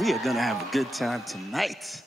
We are gonna have a good time tonight.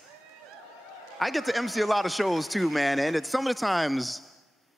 I get to MC a lot of shows too, man, and it's some of the times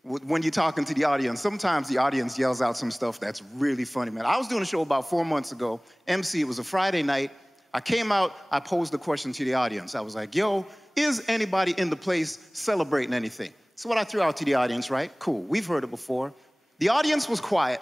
when you're talking to the audience, sometimes the audience yells out some stuff that's really funny, man. I was doing a show about four months ago, MC, it was a Friday night. I came out, I posed a question to the audience. I was like, yo, is anybody in the place celebrating anything? So what I threw out to the audience, right? Cool, we've heard it before. The audience was quiet,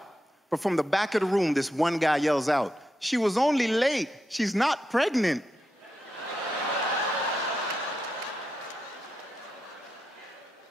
but from the back of the room, this one guy yells out, she was only late, she's not pregnant.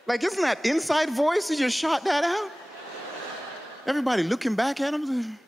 Like, isn't that inside voice? He just shot that out? Everybody looking back at him.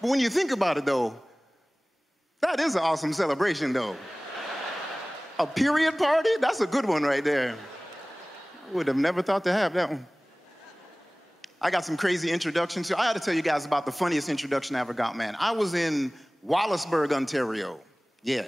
But when you think about it, though, that is an awesome celebration, though. A period party? That's a good one right there. Would have never thought to have that one. I got some crazy introductions. I got to tell you guys about the funniest introduction I ever got, man. I was in Wallaceburg, Ontario. Yeah,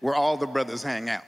where all the brothers hang out.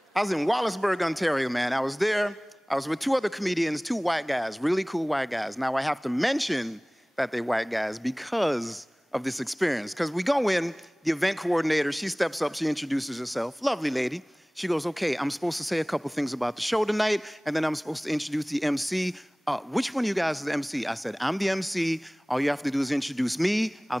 I was in Wallaceburg, Ontario, man. I was there. I was with two other comedians, two white guys, really cool white guys. Now, I have to mention that they're white guys because of this experience. Because we go in, the event coordinator, she steps up, she introduces herself. Lovely lady. She goes, Okay, I'm supposed to say a couple things about the show tonight, and then I'm supposed to introduce the MC. Uh, which one of you guys is the MC? I said, I'm the MC. All you have to do is introduce me. I'll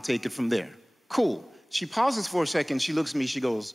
take it from there. Cool. She pauses for a second. She looks at me. She goes,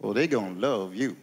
Well, they gonna love you.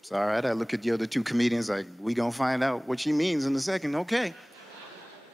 It's all right. I look at the other two comedians like, we gonna find out what she means in a second. Okay.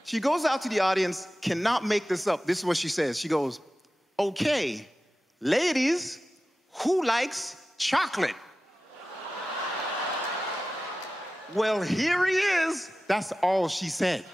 She goes out to the audience, cannot make this up. This is what she says. She goes, okay, ladies, who likes chocolate? well, here he is. That's all she said.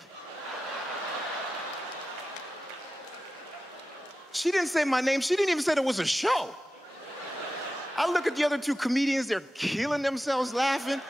She didn't say my name. She didn't even say there was a show. I look at the other two comedians, they're killing themselves laughing.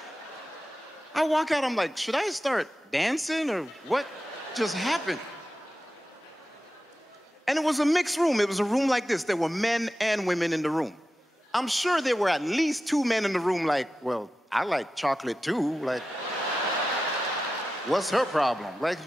I walk out, I'm like, should I start dancing or what just happened? And it was a mixed room. It was a room like this. There were men and women in the room. I'm sure there were at least two men in the room, like, well, I like chocolate too. Like, what's her problem? Like,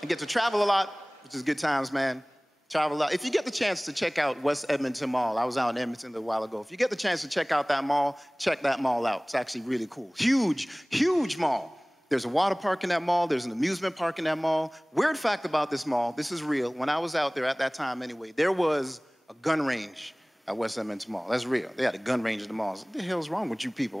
I get to travel a lot, which is good times, man travel a lot. If you get the chance to check out West Edmonton Mall, I was out in Edmonton a while ago. If you get the chance to check out that mall, check that mall out. It's actually really cool. Huge, huge mall. There's a water park in that mall, there's an amusement park in that mall. Weird fact about this mall, this is real. When I was out there at that time anyway, there was a gun range at West Edmonton Mall. That's real. They had a gun range at the mall. What the hell's wrong with you people?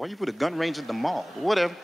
Why you put a gun range at the mall? Whatever.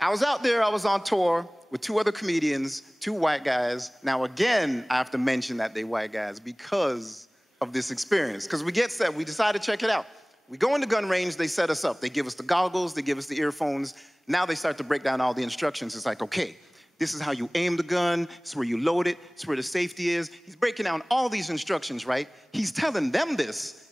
I was out there, I was on tour with two other comedians, two white guys. Now, again, I have to mention that they white guys because of this experience. Because we get set, we decide to check it out. We go in the gun range, they set us up. They give us the goggles, they give us the earphones. Now they start to break down all the instructions. It's like, okay, this is how you aim the gun, it's where you load it, it's where the safety is. He's breaking down all these instructions, right? He's telling them this,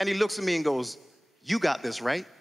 and he looks at me and goes, You got this, right?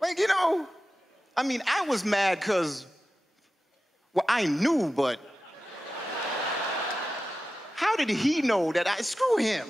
Like, you know, I mean, I was mad because, well, I knew, but how did he know that I screw him?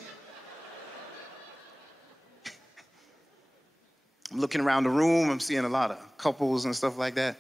Looking around the room, I'm seeing a lot of couples and stuff like that.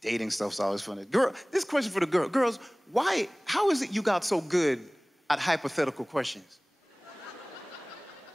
Dating stuff's always funny. Girl, this question for the girl. Girls, why, how is it you got so good at hypothetical questions?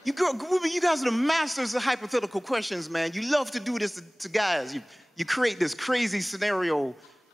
You, girl, women, you guys are the masters of hypothetical questions, man. You love to do this to, to guys. You, you create this crazy scenario,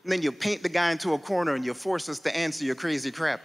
and then you paint the guy into a corner and you force us to answer your crazy crap.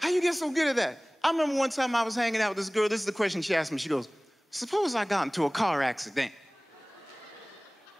How you get so good at that? I remember one time I was hanging out with this girl. This is the question she asked me. She goes, Suppose I got into a car accident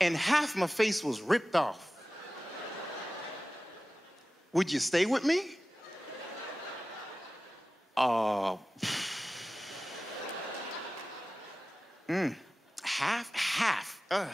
and half my face was ripped off. Would you stay with me? Uh, mm, half, half. Uh.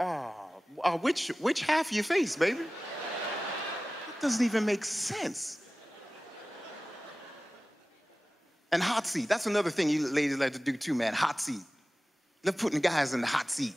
Uh, uh, which, which half your face, baby? That doesn't even make sense. And hot seat. That's another thing you ladies like to do too, man. Hot seat. Love putting guys in the hot seat.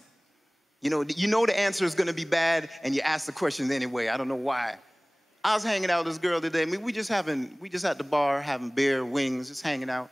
You know, you know the answer is gonna be bad, and you ask the questions anyway. I don't know why. I was hanging out with this girl today. I mean, we just having, we just at the bar having beer, wings, just hanging out.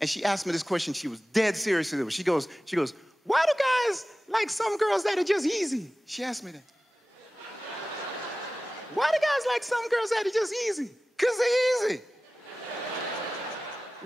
And she asked me this question. She was dead serious. She goes, she goes, why do guys like some girls that are just easy? She asked me that. why do guys like some girls that are just easy? Because they're easy.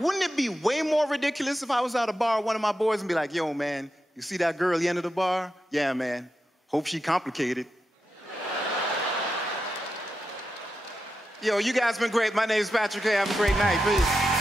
Wouldn't it be way more ridiculous if I was at a bar with one of my boys and be like, yo, man, you see that girl at the end of the bar? Yeah, man. Hope she complicated. Yo, you guys been great. My name is Patrick Haye. Have a great night. Peace.